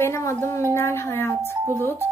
benim adım Minel Hayat Bulut.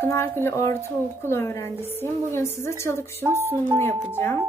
Pınargül Ortaokul öğrencisiyim. Bugün size Çalı Kuşu'nun sunumunu yapacağım.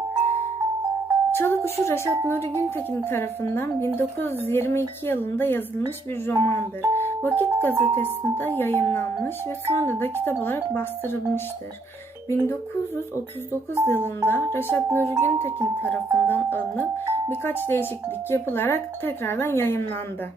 Çalı Kuşu Reşat Nuri Güntekin tarafından 1922 yılında yazılmış bir romandır. Vakit gazetesinde yayınlanmış ve sonra da kitap olarak bastırılmıştır. 1939 yılında Reşat Nuri Güntekin tarafından alınıp birkaç değişiklik yapılarak tekrardan yayınlandı.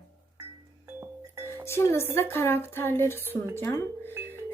Şimdi size karakterleri sunacağım.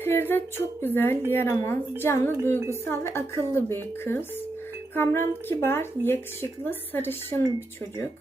Feride çok güzel, yaramaz, canlı, duygusal ve akıllı bir kız. Kamran kibar, yakışıklı, sarışın bir çocuk.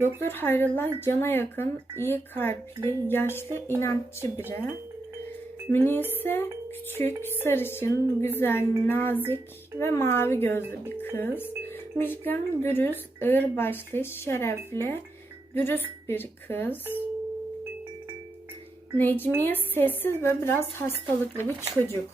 Doktor Hayrullah cana yakın, iyi kalpli, yaşlı, inanççı biri. Mini ise küçük, sarışın, güzel, nazik ve mavi gözlü bir kız. Müjgan dürüst, ağırbaşlı, şerefli, dürüst bir kız. Necmiye sessiz ve biraz hastalıklı bir çocuk.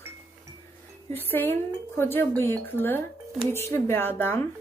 Hüseyin koca bıyıklı, güçlü bir adam.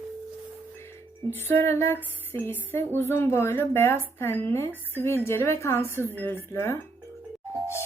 Sörelaksi ise uzun boylu, beyaz tenli, sivilceli ve kansız yüzlü.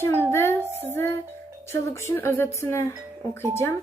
Şimdi size Çalıkuş'un özetini okuyacağım.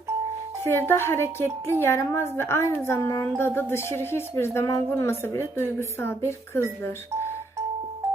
Feride hareketli, yaramaz ve aynı zamanda da dışarı hiçbir zaman vurmasa bile duygusal bir kızdır.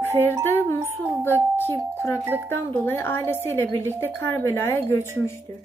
Feride Musul'daki kuraklıktan dolayı ailesiyle birlikte Karbela'ya göçmüştür.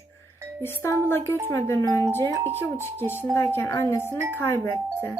İstanbul'a göçmeden önce iki buçuk yaşındayken annesini kaybetti.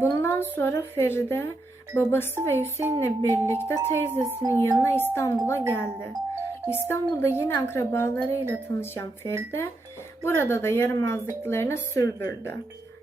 Bundan sonra Feride babası ve Hüseyin'le birlikte teyzesinin yanına İstanbul'a geldi. İstanbul'da yine akrabalarıyla tanışan Feride burada da yaramazlıklarını sürdürdü.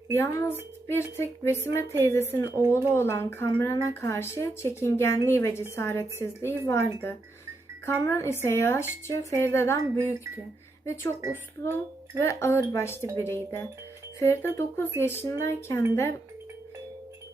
Yalnız bir tek Vesime teyzesinin oğlu olan Kamran'a karşı çekingenliği ve cesaretsizliği vardı. Kamran ise yaşça Feride'den büyüktü ve çok uslu ve ağırbaşlı biriydi. Feride 9 yaşındayken de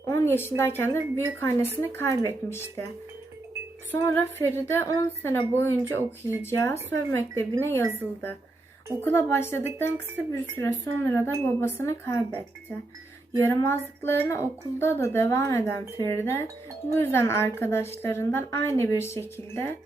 10 yaşındayken de büyük annesini kaybetmişti. Sonra Feride 10 sene boyunca okuyacağı Söv Mektebi'ne yazıldı. Okula başladıktan kısa bir süre sonra da babasını kaybetti. Yaramazlıklarına okulda da devam eden Feride bu yüzden arkadaşlarından aynı bir şekilde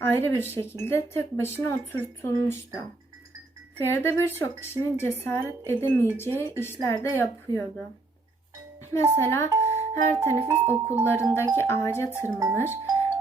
ayrı bir şekilde tek başına oturtulmuştu. Feride birçok kişinin cesaret edemeyeceği işler de yapıyordu. Mesela her teneffüs okullarındaki ağaca tırmanır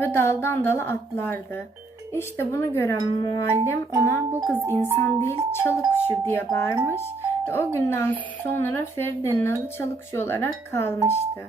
ve daldan dala atlardı. İşte bunu gören muallim ona bu kız insan değil çalı kuşu diye bağırmış ve o günden sonra Feride'nin adı çalı kuşu olarak kalmıştı.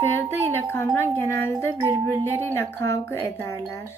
Feride ile Kamran genelde birbirleriyle kavga ederler.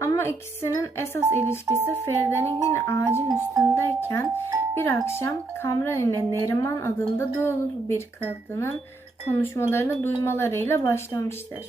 Ama ikisinin esas ilişkisi Feride'nin yine ağacın üstündeyken bir akşam Kamran ile Neriman adında doğulu bir kadının konuşmalarını duymalarıyla başlamıştır.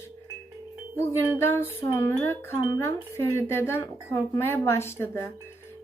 Bugünden sonra Kamran Feride'den korkmaya başladı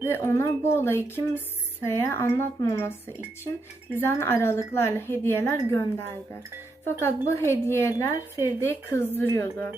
ve ona bu olayı kimseye anlatmaması için düzenli aralıklarla hediyeler gönderdi. Fakat bu hediyeler Feride'yi kızdırıyordu.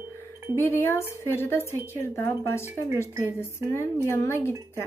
Bir yaz Feride Tekirdağ başka bir teyzesinin yanına gitti.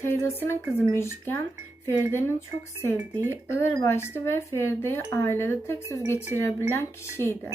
Teyzesinin kızı Müjgan, Feride'nin çok sevdiği, ağırbaşlı ve Feride'yi ailede tek söz geçirebilen kişiydi.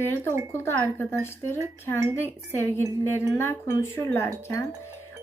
Feride okulda arkadaşları kendi sevgililerinden konuşurlarken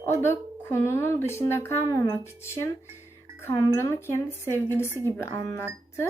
o da konunun dışında kalmamak için Kamran'ı kendi sevgilisi gibi anlattı.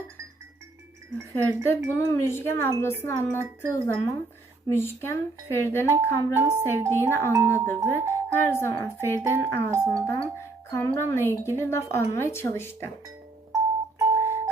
Feride bunu Müjgan ablasına anlattığı zaman Müjgan Feride'nin Kamran'ı sevdiğini anladı ve her zaman Feride'nin ağzından Kamran'la ilgili laf almaya çalıştı.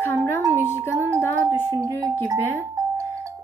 Kamran Müjgan'ın daha düşündüğü gibi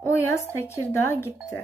o yaz Tekirdağ'a gitti.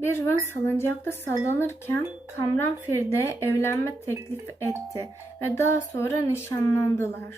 Bir gün salıncakta sallanırken Kamran Feride'ye evlenme teklif etti ve daha sonra nişanlandılar.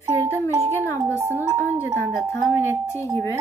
Feride Müjgan ablasının önceden de tahmin ettiği gibi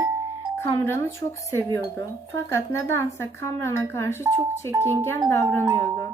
Kamran'ı çok seviyordu. Fakat nedense Kamran'a karşı çok çekingen davranıyordu.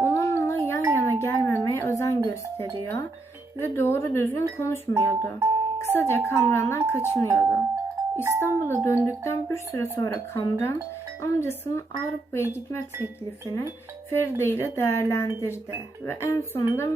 Onunla yan yana gelmemeye özen gösteriyor ve doğru düzgün konuşmuyordu. Kısaca Kamran'dan kaçınıyordu. İstanbul'a döndükten bir süre sonra Kamran amcasının Avrupa'ya gitme teklifini Feride ile değerlendirdi ve en sonunda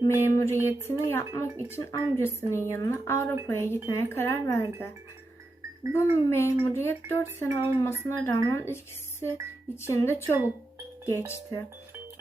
memuriyetini yapmak için amcasının yanına Avrupa'ya gitmeye karar verdi. Bu memuriyet 4 sene olmasına rağmen ikisi için de çabuk geçti.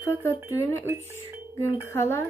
Fakat düğüne 3 gün kala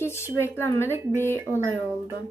hiç beklenmedik bir olay oldu.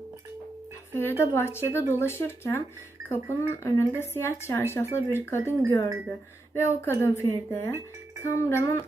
Feride bahçede dolaşırken kapının önünde siyah çarşaflı bir kadın gördü ve o kadın Feride'ye Kamra'nın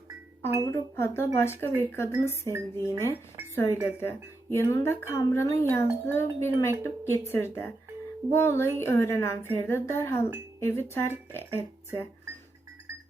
Avrupa'da başka bir kadını sevdiğini söyledi. Yanında Kamra'nın yazdığı bir mektup getirdi. Bu olayı öğrenen Feride derhal evi terk etti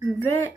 ve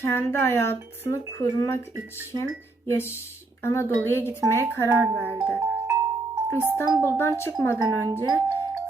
kendi hayatını kurmak için yaş- Anadolu'ya gitmeye karar verdi. İstanbul'dan çıkmadan önce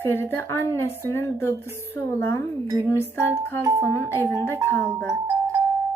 Feride annesinin dadısı olan Gülmisel Kalfa'nın evinde kaldı.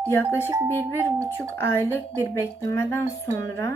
Yaklaşık bir, bir buçuk aylık bir beklemeden sonra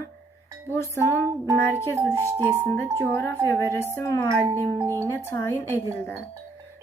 Bursa'nın Merkez Rüştiyesi'nde coğrafya ve resim muallimliğine tayin edildi.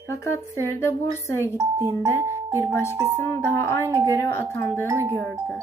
Fakat Feride Bursa'ya gittiğinde bir başkasının daha aynı göreve atandığını gördü.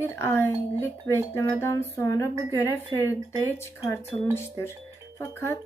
Bir aylık beklemeden sonra bu görev Feride'ye çıkartılmıştır. Fakat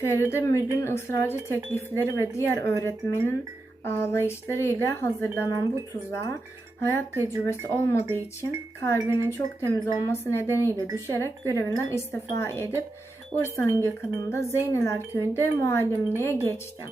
Feride müdürün ısrarcı teklifleri ve diğer öğretmenin ağlayışlarıyla hazırlanan bu tuzağa hayat tecrübesi olmadığı için kalbinin çok temiz olması nedeniyle düşerek görevinden istifa edip Bursa'nın yakınında Zeyneler köyünde muallimliğe geçti.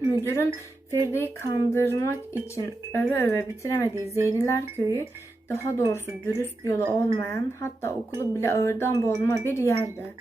Müdürün Feride'yi kandırmak için öve öve bitiremediği Zeyniler köyü daha doğrusu dürüst yolu olmayan hatta okulu bile ağırdan bozma bir yerdi.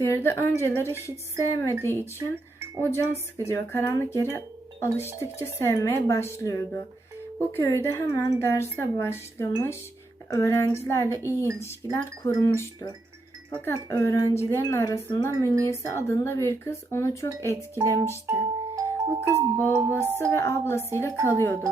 Feride önceleri hiç sevmediği için o can sıkıcı ve karanlık yere alıştıkça sevmeye başlıyordu. Bu köyde hemen derse başlamış ve öğrencilerle iyi ilişkiler kurmuştu. Fakat öğrencilerin arasında Münise adında bir kız onu çok etkilemişti. Bu kız babası ve ablasıyla kalıyordu.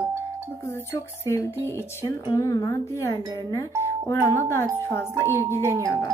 Bu kızı çok sevdiği için onunla diğerlerine oranla daha fazla ilgileniyordu.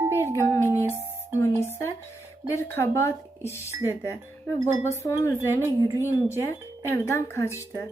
Bir gün Minis, Munise bir kabahat işledi ve babası onun üzerine yürüyünce evden kaçtı.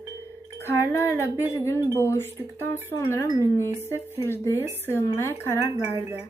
Karlarla bir gün boğuştuktan sonra Münise Feride'ye sığınmaya karar verdi.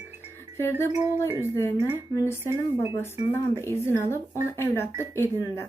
Feride bu olay üzerine Münise'nin babasından da izin alıp onu evlatlık edindi.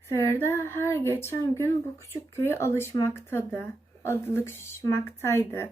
Feride her geçen gün bu küçük köye alışmaktadı. Alışmaktaydı.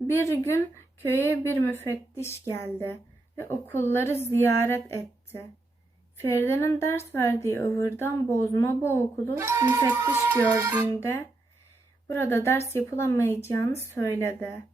Bir gün köye bir müfettiş geldi ve okulları ziyaret etti. Feride'nin ders verdiği ıvırdan bozma bu okulu müfettiş gördüğünde burada ders yapılamayacağını söyledi.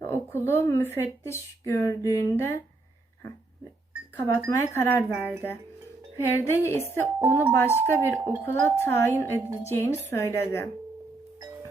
Ve okulu müfettiş gördüğünde kapatmaya karar verdi. Feride ise onu başka bir okula tayin edeceğini söyledi.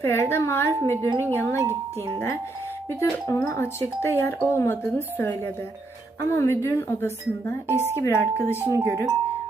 Feride marif müdürünün yanına gittiğinde müdür ona açıkta yer olmadığını söyledi. Ama müdürün odasında eski bir arkadaşını görüp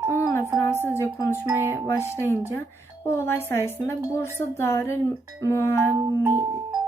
onunla Fransızca konuşmaya başlayınca bu olay sayesinde Bursa Darül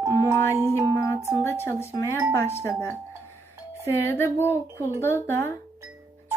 Muallimatında çalışmaya başladı. Feride bu okulda da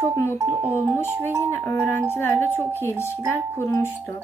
çok mutlu olmuş ve yine öğrencilerle çok iyi ilişkiler kurmuştu.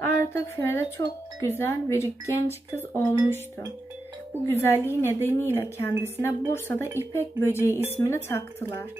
Artık Feride çok güzel bir genç kız olmuştu. Bu güzelliği nedeniyle kendisine Bursa'da İpek Böceği ismini taktılar.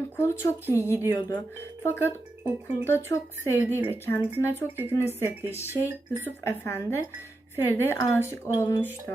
Okul çok iyi gidiyordu. Fakat okulda çok sevdiği ve kendine çok yakın hissettiği şey Yusuf Efendi Feride'ye aşık olmuştu.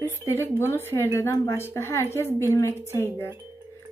Üstelik bunu Feride'den başka herkes bilmekteydi.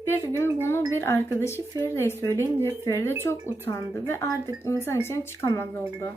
Bir gün bunu bir arkadaşı Feride'ye söyleyince Feride çok utandı ve artık insan için çıkamaz oldu.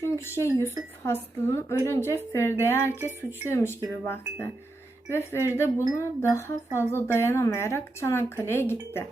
Çünkü şey Yusuf hastalığını ölünce Feride'ye herkes suçluymuş gibi baktı. Ve Feride buna daha fazla dayanamayarak Çanakkale'ye gitti.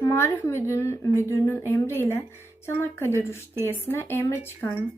Marif müdürünün, müdürünün emriyle Çanakkale Rüştiyesi'ne emre çıkan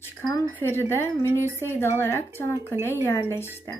çıkan Feride Münirse'yi de alarak Çanakkale'ye yerleşti.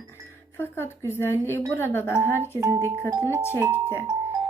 Fakat güzelliği burada da herkesin dikkatini çekti.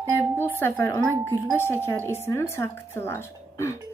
Ve bu sefer ona Gülbe Şeker ismini taktılar.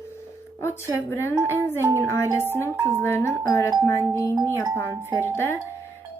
o çevrenin en zengin ailesinin kızlarının öğretmenliğini yapan Feride,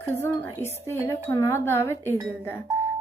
kızın isteğiyle konağa davet edildi.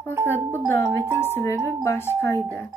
Fakat bu davetin sebebi başkaydı.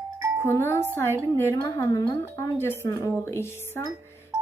Konağın sahibi Nerime Hanım'ın amcasının oğlu İhsan,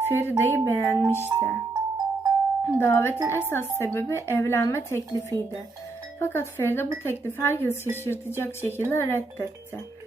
Feride'yi beğenmişti. Davetin esas sebebi evlenme teklifiydi. Fakat Feride bu teklifi herkes şaşırtacak şekilde reddetti.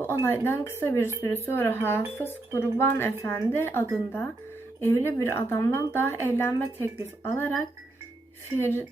Bu olaydan kısa bir süre sonra Hafız Kurban Efendi adında evli bir adamdan daha evlenme teklifi alarak Fer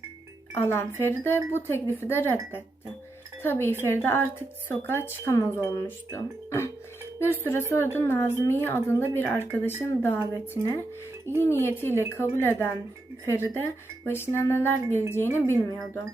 alan Feride bu teklifi de reddetti. Tabii Feride artık sokağa çıkamaz olmuştu. bir süre sonra da Nazmiye adında bir arkadaşın davetine iyi niyetiyle kabul eden Feride başına neler geleceğini bilmiyordu.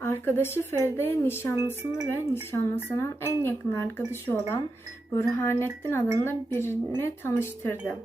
Arkadaşı Feride'ye nişanlısını ve nişanlısının en yakın arkadaşı olan Burhanettin adında birini tanıştırdı.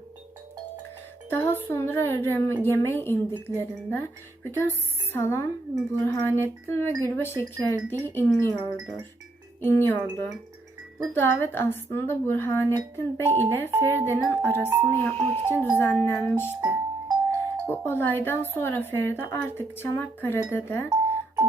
Daha sonra yemeğe indiklerinde bütün salon Burhanettin ve Gülbe Şekerdi'yi inliyordur. inliyordu. Bu davet aslında Burhanettin Bey ile Feride'nin arasını yapmak için düzenlenmişti. Bu olaydan sonra Feride artık Çanakkale'de de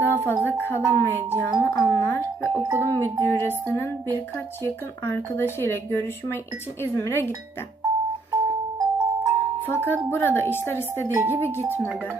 daha fazla kalamayacağını anlar ve okulun müdüresinin birkaç yakın arkadaşıyla görüşmek için İzmir'e gitti. Fakat burada işler istediği gibi gitmedi.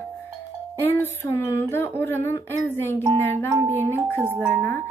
En sonunda oranın en zenginlerinden birinin kızlarına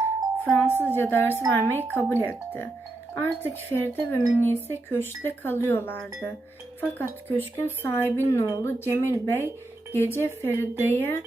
Fransızca dersi vermeyi kabul etti. Artık Feride ve Münise köşkte kalıyorlardı. Fakat köşkün sahibinin oğlu Cemil Bey gece Feride'ye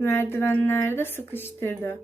merdivenlerde sıkıştırdı.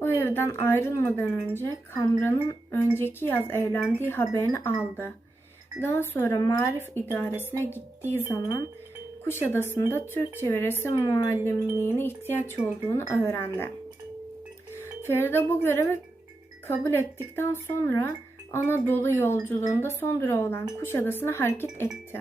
O evden ayrılmadan önce Kamran'ın önceki yaz evlendiği haberini aldı. Daha sonra Marif İdaresi'ne gittiği zaman Kuşadası'nda Türkçe ve resim muallimliğine ihtiyaç olduğunu öğrendi. Feride bu görevi kabul ettikten sonra Anadolu yolculuğunda son durağı olan Kuşadası'na hareket etti.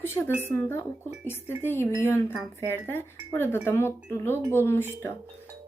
Kuşadası'nda okul istediği gibi yöntem Feride burada da mutluluğu bulmuştu.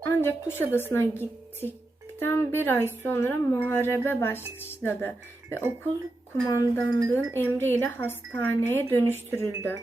Ancak Kuşadası'na gittikten bir ay sonra muharebe başladı ve okul kumandanlığın emriyle hastaneye dönüştürüldü.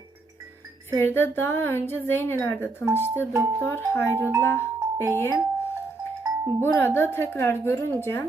Feride daha önce Zeyneler'de tanıştığı Doktor Hayrullah Bey'i burada tekrar görünce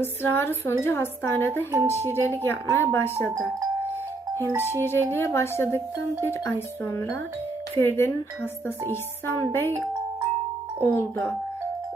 ısrarı sonucu hastanede hemşirelik yapmaya başladı. Hemşireliğe başladıktan bir ay sonra Feride'nin hastası İhsan Bey oldu.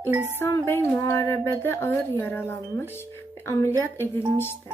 İhsan Bey muharebede ağır yaralanmış ve ameliyat edilmişti.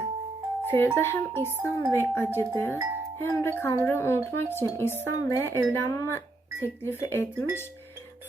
Feride hem İhsan Bey acıdığı hem de Kamran'ı unutmak için İhsan Bey'e evlenme teklifi etmiş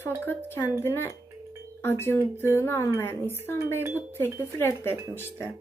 fakat kendine acındığını anlayan İhsan Bey bu teklifi reddetmişti.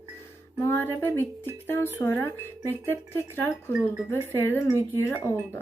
Muharebe bittikten sonra mektep tekrar kuruldu ve Feride müdürü oldu.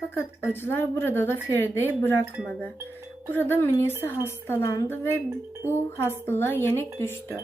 Fakat acılar burada da Feride'yi bırakmadı. Burada Münise hastalandı ve bu hastalığa yenik düştü.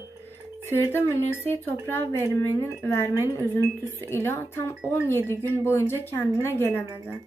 Feride Münise'yi toprağa vermenin, vermenin üzüntüsü ile tam 17 gün boyunca kendine gelemedi.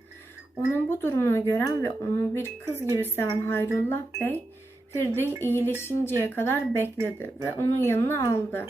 Onun bu durumunu gören ve onu bir kız gibi seven Hayrullah Bey, Feride'yi iyileşinceye kadar bekledi ve onun yanına aldı.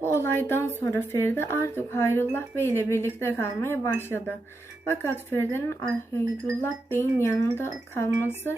Bu olaydan sonra Feride artık Hayrullah Bey ile birlikte kalmaya başladı. Fakat Feride'nin Hayrullah Bey'in yanında kalması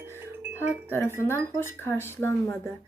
halk tarafından hoş karşılanmadı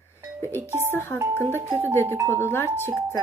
ve ikisi hakkında kötü dedikodular çıktı.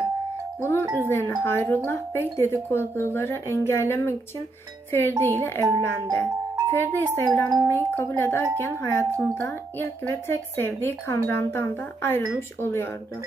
Bunun üzerine Hayrullah Bey dedikoduları engellemek için Feride ile evlendi. Feride ise evlenmeyi kabul ederken hayatında ilk ve tek sevdiği Kamran'dan da ayrılmış oluyordu.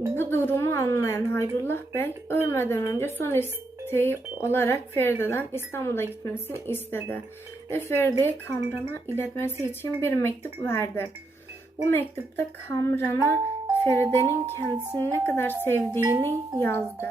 Bu durumu anlayan Hayrullah Bey ölmeden önce son isteği olarak Feride'den İstanbul'a gitmesini istedi ve Feride'yi Kamran'a iletmesi için bir mektup verdi. Bu mektupta Kamran'a Feride'nin kendisini ne kadar sevdiğini yazdı.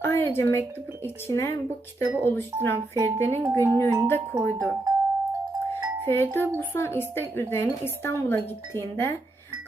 Ayrıca mektubun içine bu kitabı oluşturan Feride'nin günlüğünü de koydu. Feride bu son istek üzerine İstanbul'a gittiğinde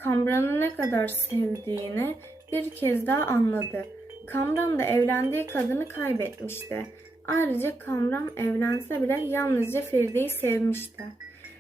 Kamran'ı ne kadar sevdiğini bir kez daha anladı. Kamran da evlendiği kadını kaybetmişti. Ayrıca Kamran evlense bile yalnızca Feride'yi sevmişti.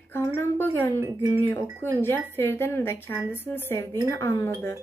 Kamran bu gün- günlüğü okuyunca Feride'nin de kendisini sevdiğini anladı.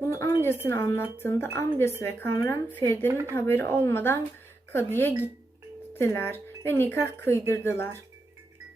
Bunu amcasına anlattığında amcası ve Kamran Feride'nin haberi olmadan kadıya gittiler ve nikah kıydırdılar.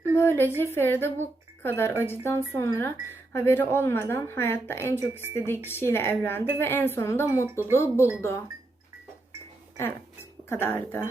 Böylece Feride bu kadar acıdan sonra haberi olmadan hayatta en çok istediği kişiyle evlendi ve en sonunda mutluluğu buldu. Evet, bu kadardı.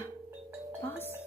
Bas.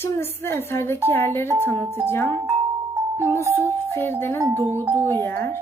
Şimdi size eserdeki yerleri tanıtacağım. Musul, Feride'nin doğduğu yer.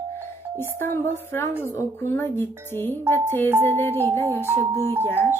İstanbul Fransız okuluna gittiği ve teyzeleriyle yaşadığı yer.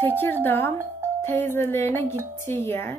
Tekirdağ teyzelerine gittiği yer.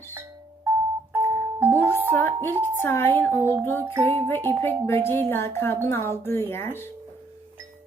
Bursa ilk tayin olduğu köy ve İpek Böceği lakabını aldığı yer.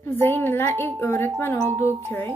Zeyniler ilk öğretmen olduğu köy.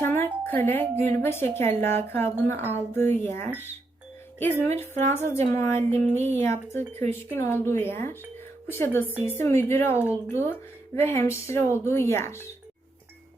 Çanakkale Gülbe Şeker lakabını aldığı yer. İzmir Fransızca muallimliği yaptığı köşkün olduğu yer. Kuşadası ise müdüre olduğu ve hemşire olduğu yer.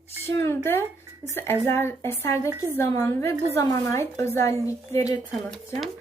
Şimdi ise eser, eserdeki zaman ve bu zamana ait özellikleri tanıtacağım.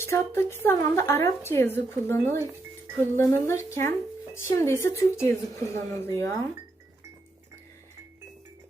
Kitaptaki zamanda Arapça yazı kullanılır, kullanılırken şimdi ise Türkçe yazı kullanılıyor.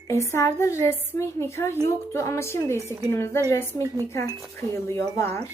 Eserde resmi nikah yoktu ama şimdi ise günümüzde resmi nikah kıyılıyor, var.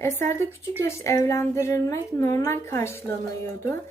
Eserde küçük yaş evlendirilmek normal karşılanıyordu.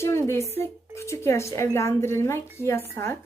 Şimdi ise küçük yaş evlendirilmek yasak.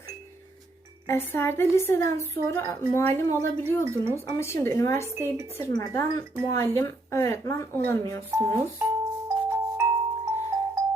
Eserde liseden sonra muallim olabiliyordunuz ama şimdi üniversiteyi bitirmeden muallim, öğretmen olamıyorsunuz.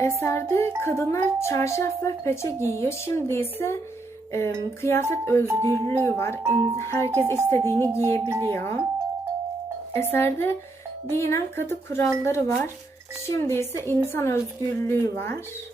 Eserde kadınlar çarşaf ve peçe giyiyor. Şimdi ise e, kıyafet özgürlüğü var. Herkes istediğini giyebiliyor. Eserde dinen katı kuralları var. Şimdi ise insan özgürlüğü var.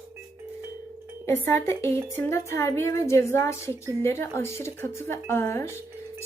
Eserde eğitimde terbiye ve ceza şekilleri aşırı katı ve ağır.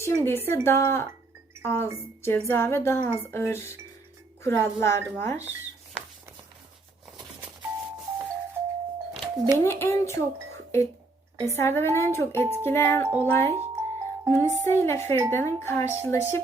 Şimdi ise daha az ceza ve daha az ağır kurallar var. Beni en çok et, eserde beni en çok etkileyen olay Münise ile Feride'nin karşılaşıp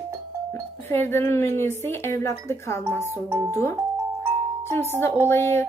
Feride'nin Münise'yi evlatlık alması oldu. Şimdi size olayı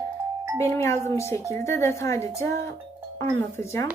benim yazdığım bir şekilde detaylıca anlatacağım.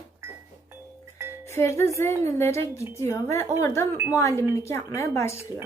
Feride Zeynilere gidiyor ve orada muallimlik yapmaya başlıyor.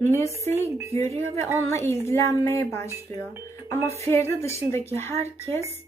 Münise'yi görüyor ve onunla ilgilenmeye başlıyor. Ama Feride dışındaki herkes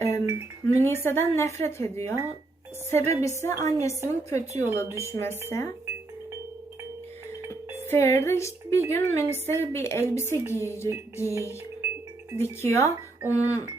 e, Münise'den nefret ediyor. Sebebi ise annesinin kötü yola düşmesi. Feride işte bir gün Münise'ye bir elbise giy, giy dikiyor. Onun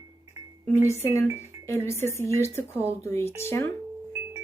Münise'nin elbisesi yırtık olduğu için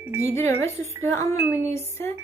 giydiriyor ve süslüyor ama Münise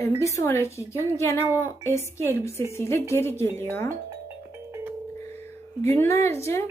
e, bir sonraki gün gene o eski elbisesiyle geri geliyor. Günlerce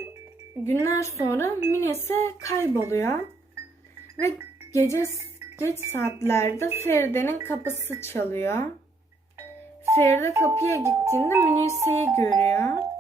günler sonra Münise kayboluyor ve gece geç saatlerde Feride'nin kapısı çalıyor. Feride kapıya gittiğinde Münise'yi görüyor.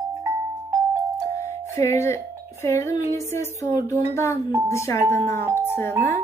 Feride, Feride Münise'ye sorduğunda dışarıda ne yaptığını,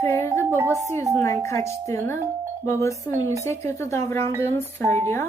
Feride babası yüzünden kaçtığını, babası Münise'ye kötü davrandığını söylüyor.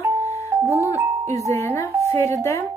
Bunun üzerine Feride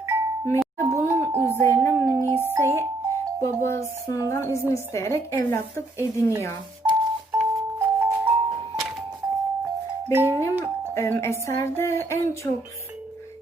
bunun üzerine Münise'yi babasından izin isteyerek evlatlık ediniyor. Benim eserde en çok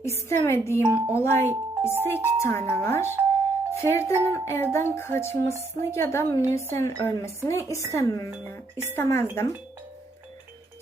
istemediğim olay ise iki tane var. Feride'nin evden kaçmasını ya da Münise'nin ölmesini istemem, istemezdim.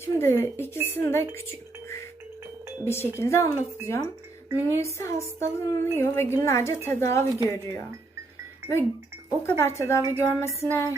Şimdi ikisini de küçük bir şekilde anlatacağım. Münise hastalanıyor ve günlerce tedavi görüyor. Ve o kadar tedavi görmesine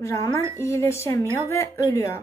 rağmen iyileşemiyor ve ölüyor.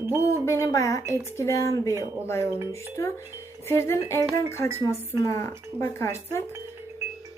Bu beni bayağı etkileyen bir olay olmuştu. Feride'nin evden kaçmasına bakarsak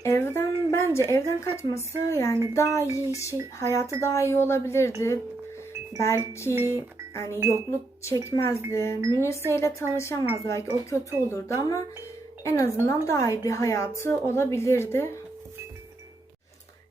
evden bence evden kaçması yani daha iyi şey hayatı daha iyi olabilirdi. Belki yani yokluk çekmezdi. Münise ile tanışamazdı belki o kötü olurdu ama en azından daha iyi bir hayatı olabilirdi.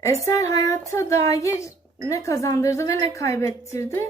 Eser hayata dair ne kazandırdı ve ne kaybettirdi?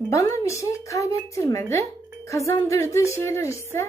Bana bir şey kaybettirmedi. Kazandırdığı şeyler ise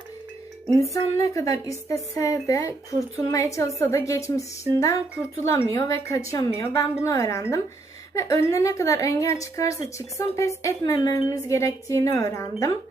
insan ne kadar istese de kurtulmaya çalışsa da geçmişinden kurtulamıyor ve kaçamıyor. Ben bunu öğrendim. Ve önüne ne kadar engel çıkarsa çıksın pes etmememiz gerektiğini öğrendim.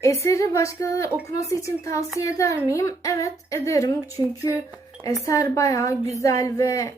Eseri başkaları okuması için tavsiye eder miyim? Evet ederim çünkü eser bayağı güzel ve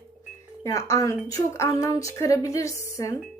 ya an, çok anlam çıkarabilirsin.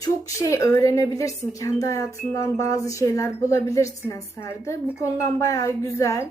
Çok şey öğrenebilirsin. Kendi hayatından bazı şeyler bulabilirsin eserde. Bu konudan bayağı güzel.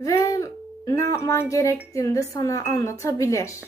Ve ne yapman gerektiğini de sana anlatabilir.